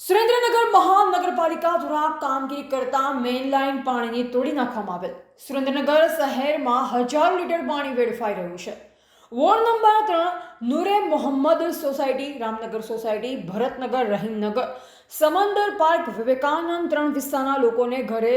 સુરેન્દ્રનગર મહાનગરપાલિકા દ્વારા કામગીરી કરતા મેઇન લાઇન પાણીને તોડી નાખવામાં આવેલ. સુરેન્દ્રનગર શહેરમાં હજારો લીટર પાણી વેડફાઈ રહ્યું છે. વોર્ડ નંબર ત્રણ Noore Mohammad society Ramnagar society Bharatnagar Rahimnagar Samandar park Vivekanand ત્રણ વિસ્તારના લોકોને ઘરે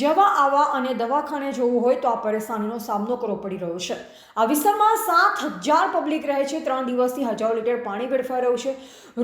જવા આવવા અને દવાખાને જવું હોય તો આ પરેશાનીનો સામનો કરવો પડી રહ્યો છે. આ વિસ્તારમાં સાત હજાર પબ્લિક રહે છે, ત્રણ દિવસથી હજારો લીટર પાણી વેડફાઈ રહ્યું છે.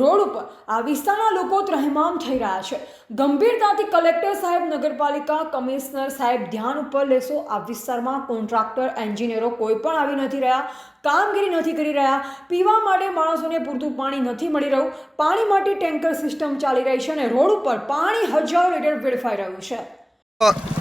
રોડ ઉપર આ વિસ્તારના લોકો ત્રહેમામ થઈ રહ્યા છે. ગંભીરતાથી કલેક્ટર સાહેબ, નગરપાલિકા કમિશનર સાહેબ ધ્યાન ઉપર લેશો. આ વિસ્તારમાં કોન્ટ્રાક્ટર, એન્જિનિયરો કોઈ પણ આવી નથી રહ્યા. કામગીરી નથી કરી રહ્યા. પીવા માટે માણસોને પૂરતું પાણી નથી મળી રહ્યું. પાણી માટે ટેન્કર સિસ્ટમ ચાલી રહી છે અને રોડ ઉપર પાણી હજારો લીટર વેડફાઈ રહ્યું છે.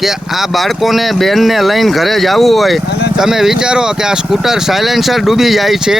કે આ બાળકોને બેનને લઈને ઘરે જવું હોય, તમે વિચારો કે આ સ્કૂટર સાયલેન્સર ડૂબી જાય છે.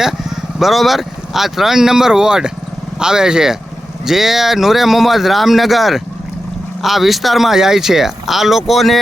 બરાબર? આ ત્રણ નંબર વોર્ડ આવે છે. જે નૂરે મોહમ્મદ રામનગર આ વિસ્તારમાં જાય છે. આ લોકોને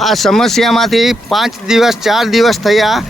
આ સમસ્યામાંથી પાંચ દિવસ, ચાર દિવસ થયા.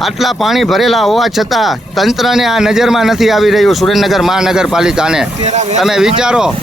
આટલા પાણી ભરેલા હોવા છતાં તંત્રને આ નજરમાં નથી આવી રહ્યું સુરેન્દ્રનગર મહાનગરપાલિકાને. તમે વિચારો,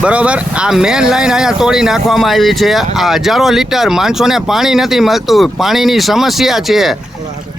બરોબર? આ મેન લાઈન અહીંયા તોડી નાખવામાં આવી છે. આ હજારો લીટર માણસોને પાણી નથી મળતું, પાણીની સમસ્યા છે.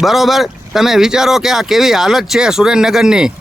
બરોબર? તમે વિચારો કે આ કેવી હાલત છે સુરેન્દ્રનગરની.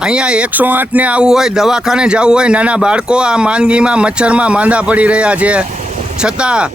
અહીંયા એકસો આઠને આવવું હોય, દવાખાને જવું હોય, નાના બાળકો આ માંદગીમાં, મચ્છરમાં માંદા પડી રહ્યા છે. છતાં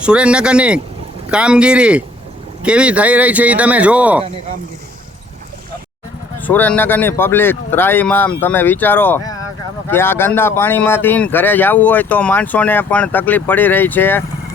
સુરેન્દ્રનગરની કામગીરી કેવી થઈ રહી છે એ તમે જુઓ. સુરેન્દ્રનગરની પબ્લિક ત્રાહીમામ તમે વિચારો કે આ ગંદા પાણીમાંથી ઘરે જવું હોય તો માણસોને પણ તકલીફ પડી રહી છે.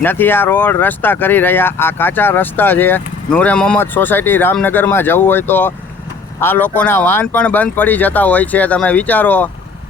નથી આ રોડ રસ્તા કરી રહ્યા, આ કાચા રસ્તા છે. નૂરે મોહમ્મદ સોસાયટી રામનગરમાં જવું હોય તો આ લોકોના વાહન પણ બંધ પડી જતા હોય છે. તમે વિચારો,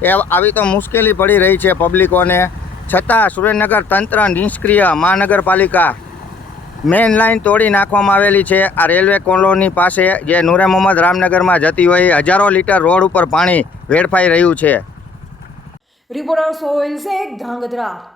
એ આવી તો મુશ્કેલી પડી રહી છે પબ્લિકોને છતાં સુરેન્દ્રનગર તંત્ર નિષ્ક્રિય મહાનગરપાલિકા મેઇન લાઇન તોડી નાખવામાં આવેલી છે. આ રેલવે કોલોની પાસે જે નૂરે મોહમ્મદ રામનગરમાં જતી હોય, હજારો લીટર રોડ ઉપર પાણી વેડફાઈ રહ્યું છે. રિપોર્ટર સોહેલ શેખ, ધાંગધ્રા.